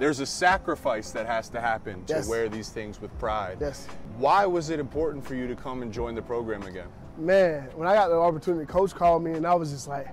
there's a sacrifice that has to happen to Yes. wear these things with pride. Yes. Why was it important for you to come and join the program again? Man, when I got the opportunity, coach called me and I was just like,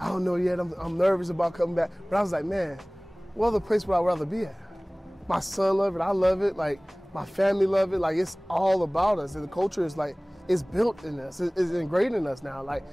I don't know yet. I'm, I'm nervous about coming back. But I was like, man, what other place would I rather be at? My son love it. I love it. Like my family love it. Like it's all about us. And the culture is like it's built in us. It's ingrained in us now. Like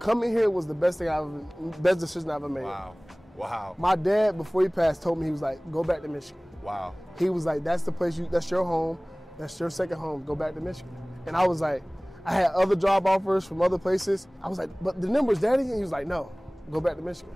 coming here was the best thing I've best decision I've ever made. Wow. Wow. My dad, before he passed, told me he was like, go back to Michigan. Wow. He was like, that's the place you, that's your home, that's your second home. Go back to Michigan. And I was like, I had other job offers from other places. I was like, but the numbers, daddy. And he was like, no, go back to Michigan.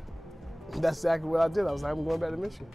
That's exactly what I did. I was like, I'm going back to Michigan.